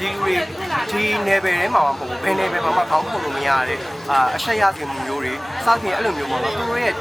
ဒီလူတွေဒီနယ်ပယ်ထဲမှာမဟုတ်ဘူးဘယ်နယ်ပယ်မှာမှခေါင်းခုန်လို့မရတဲ့အာအဆက်ရစီမှုမျိုးတွေစသဖြင့်အဲ့လိုမျိုးပေါ့နော်သူတို့ရဲ့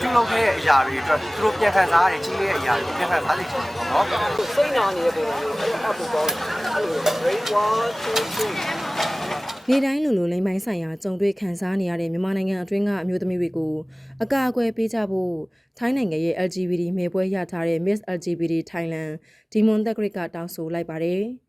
ပြုလုပ်ခဲ့တဲ့အရာတွေအတွက်သူတို့ပြန်ခံစားရတဲ့ကြီးလေးတဲ့အရာတွေပြန်ခံစားနေကြတယ်ပေါ့နော်စိတ်နာနေတဲ့ပုံစံမျိုးအဲ့အပူကောင်းအဲ့လို grade 1 2 3နေတိုင်းလိုလိုလိမ်ပိုင်းဆိုင်ရာကြုံတွေ့ခံစားနေရတဲ့မြန်မာနိုင်ငံအတွင်းကအမျိုးသမီးတွေကိုအကာအကွယ်ပေးကြဖို့ထိုင်းနိုင်ငံရဲ့ LGBT မေပွဲရထားတဲ့ Miss LGBT Thailand ဒီမွန်သက်ဂရစ်ကတောင်းဆိုလိုက်ပါတယ်။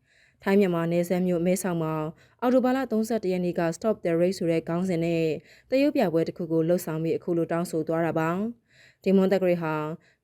ထိုင်းမြန်မာနယ်စပ်မြို့မဲဆောက်မှာအော်တိုဘာလ31ရက်နေ့က Stop the Race ဆိုတဲ့ခေါင်းစဉ်နဲ့တရုတ်ပြပွဲတစ်ခုကိုလှုပ်ဆောင်ပြီးအခုလိုတောင်းဆိုသွားတာပါ။ဒီမွန်သက်ဂရစ်ဟာ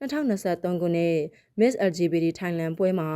2023ခုနှစ် Miss LGBT Thailand ပွဲမှာ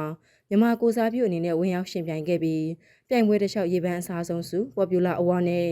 မြန်မာကိုစားပြုအနေနဲ့ဝင်ရောက်ရှင်ပြိုင်ခဲ့ပြီးပြိုင်ပွဲတစ်လျှောက်ရေပန်းအစားဆုံးစု Popular Award နဲ့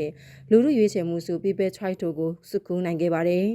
လူလူရွေးချယ်မှုစု People Choice တို့ကိုစုကူးနိုင်ခဲ့ပါတယ်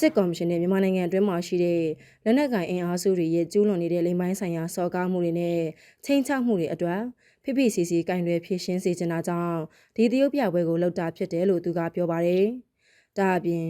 စစ်ကော်မရှင်နဲ့မြန်မာနိုင်ငံအတွင်းမှာရှိတဲ့လက်နက်ကိုင်အင်အားစုတွေရဲ့ကျူးလွန်နေတဲ့လိမ်ပိုင်းဆိုင်ရာစော်ကားမှုတွေနဲ့ချိန်ချမှုတွေအတွက်ဖိဖိစီစီကင်တွေဖြည့်ရှင်းစေချင်တာကြောင့်ဒီတရုတ်ပြပွဲကိုလှုပ်တာဖြစ်တယ်လို့သူကပြောပါတယ်။ဒါအပြင်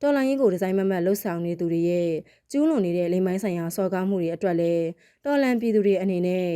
တော်လိုင်းရင်ကိုဒီဇိုင်းမမတ်လှုပ်ဆောင်နေသူတွေရဲ့ကျူးလွန်နေတဲ့လိမ်ပိုင်းဆိုင်ရာစော်ကားမှုတွေအတွက်လည်းတော်လန်ပြည်သူတွေအနေနဲ့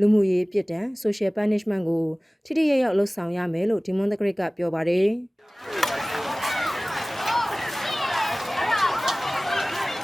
လူမှုရေးပြစ်ဒဏ် social punishment ကိုထိထိရောက်ရောက်လှုပ်ဆောင်ရမယ်လို့ဒီမွန်တဂရစ်ကပြောပါတယ်။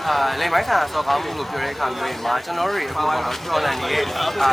အာလိမ်မိုင်းဆန်စော်ကားမှုလို့ပြောတဲ့အခါမျိုးတွေမှာကျွန်တော်တို့တွေအခုပေါ့နော်တော်လန်ရေးအာ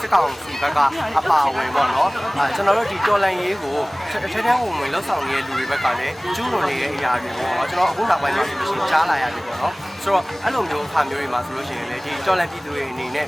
စစ်ကောင်စီဘက်ကအပါဝင်ပေါ့နော်အာကျွန်တော်တို့ဒီတော်လန်ရေးကိုထဲထဲဝင်ဝင်လှုပ်ဆောင်နေတဲ့လူတွေဘက်ကလည်းကျူးလွန်နေတဲ့အရာတွေပေါ့နော်ကျွန်တော်အခုနောက်ပိုင်းမှာဆိုလို့ရှိရင်ကြားလာရတယ်ပေါ့နော်ဆိုတော့အဲ့လိုမျိုးအခါမျိုးတွေမှာဆိုလို့ရှိရင်လည်းဒီတော်လန်ပြည်သူတွေအနေနဲ့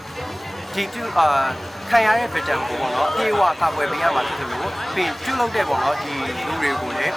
ဒီကျူအာခံရတဲ့ဗကြံကိုပေါ့နော်အေးဝကာကွယ်ပေးရမှာဖြစ်တယ်လို့ပြီးပြုလုပ်တဲ့ပေါ့နော်ဒီလူတွေကိုလည်း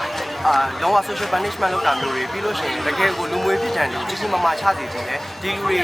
အာလောက social punishment လုပ်တာမျိုးတွေပြီးလို့ရှိရင်တကယ်ကိုလူမွေးပြစ်ဒဏ်တွေကြီးကြီးမားမားချစေခြင်းနဲ့ဒီလူတွေ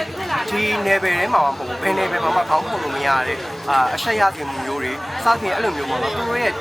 ဒီနယ်ပယ်ထဲမှာမဟုတ်ဘူးဘယ်နယ်ပယ်မှာမှခေါင်းခုန်လို့မရတဲ့အာအဆက်ရစီမှုမျိုးတွေစသဖြင့်အဲ့လိုမျိုးပေါ့နော်သူတို့ရဲ့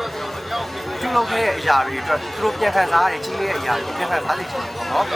ပြုလုပ်ခဲ့တဲ့အရာတွေအတွက်သူတို့ပြန်ခံစားရတဲ့ကြီးလေးတဲ့အရာတွေပြန်ခံစားစေခြင်းပေါ့နော်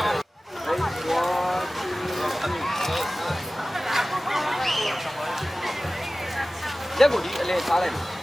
ရက်ကိုဒီအလဲထားလိုက်တယ်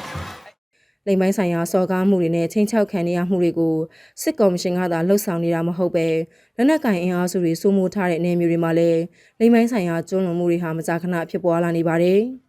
လိမ်ပိုင်းဆိုင်ရာစော်ကားမှုတွေနဲ့ချင်းချောက်ခံနေရမှုတွေကိုစစ်ကော်မရှင်ကသာလှုပ်ဆောင်နေတာမဟုတ်ပဲလက်နက်ကင်အင်အားစုတွေစိုးမိုးထားတဲ့နေမျိုးတွေမှာလည်းလိမ်ပိုင်းဆိုင်ရာကျွန်းလွန်မှုတွေဟာမကြာခဏဖြစ်ပေါ်လာနေပါတယ်။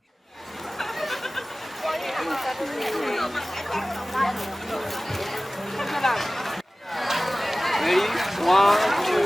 ready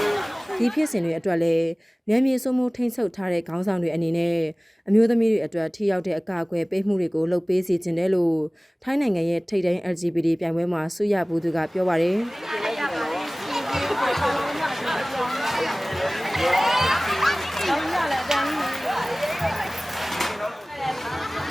1 2 ဒီဖြစ်စဉ်တွေအတွက်လည်းဉာဏ်မြေစိုးမိုးထိမ့်ဆုပ်ထားတဲ့ခေါင်းဆောင်တွေအနေနဲ့အမျိုးသမီးတွေအတွက်ထိရောက်တဲ့အကာအကွယ်ပေးမှုတွေကိုလုပ်ပေးစီခြင်းတယ်လို့ထိုင်းနိုင်ငံရဲ့ထိပ်တန်း LGBT ပြိုင်ပွဲမှာဆုရဘူးသူကပြောပါတယ်။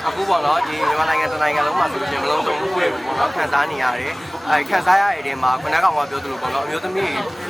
အခုပေါ့နော်ဒီမြန်မာနိုင်ငံတစ်နိုင်ငံလုံးမှာဆိုလို့ရှိရင်မလုံးစုံဘူးပေါ့နော်ခံစားနေရတယ်အဲခံစားရတဲ့နေရာမှာခုနကကောင်ကပြောသလိုပေါ့နော်အမျိုးသမီးအ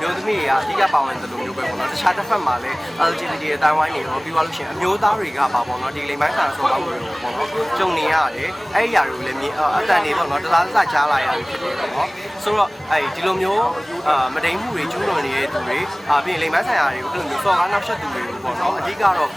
မျိုးသမီးတွေကအဓိကပါဝင်တယ်လို့မျိုးပဲပေါ့နော်တခြားတစ်ဖက်မှာလည်း LGBT အတိုင်းဝိုင်းနေတော့ပြီးသွားလို့ရှိရင်အမျိုးသားတွေကပါပေါ့နော်ဒီလိမ်မိုင်းဆန်ဆိုတော့မျိုးပေါ့နော်ကြုံနေရတယ်အဲ့ဒီຢာတွေကိုလည်းမြင်အတန်နေပေါ့နော်တလားတလားကြားလာရတယ်ဖြစ်တယ်ပေါ့နော်ဆိုတော့အဲဒီလိုမျိုးအာမတိန်မှုတွေကျူးလွန်နေတဲ့သူတွေအာပြီးရင်လိမ်မိုင်းဆန်ရာတွေကိုအဲ့လိုမျိုးစော်ကားနောက်ဆက်သူတွေပေါ့နော်အဓိကတော့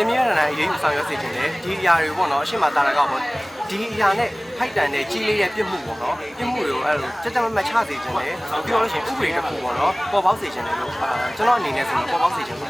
ပြင်းပြရတဲ့အရေးယူဆောင်ရွက်စေချင်တယ်ဒီအရာတွေပေါ့နော်အရှိမတာရကပေါ့ဒီအရာနဲ့ဖိုက်တန်တဲ့ကြီးလေးတဲ့ပြစ်မှုပေါ့နော်ပြစ်မှုတွေကိုအဲ့လိုကြက်ကြက်မမတ်ချစေချင်တယ်ပြီးတော့လို့ရှိရင်ဥပဒေတစ်ခုပေါ့နော်ပေါ်ပေါက်စေချင်တယ်လို့အာကျွန်တော်အနေနဲ့ဆိုတော့ပေါ်ပေါက်စေချင်တယ်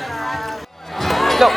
go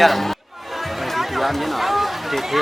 ရတာဒီတရားမြင်တာဒီဒီ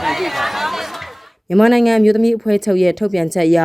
ပြန်ကြည့်ထား မြန်မာနိုင်ငံအမျိုးသမီးအဖွဲ့ချုပ်ရဲ့ထုတ်ပြန်ချက်အရ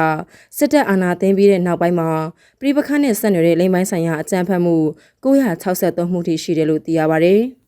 စစ်တပ်အာဏာသိမ်းပြီးတဲ့နောက်ပိုင်းမှာပြည်ပခန့်နဲ့ဆက်နွယ်တဲ့လိမ်ပိုင်းဆိုင်ရာအကြမ်းဖက်မှု963မှုထိရှိတယ်လို့သိရပါဗျ။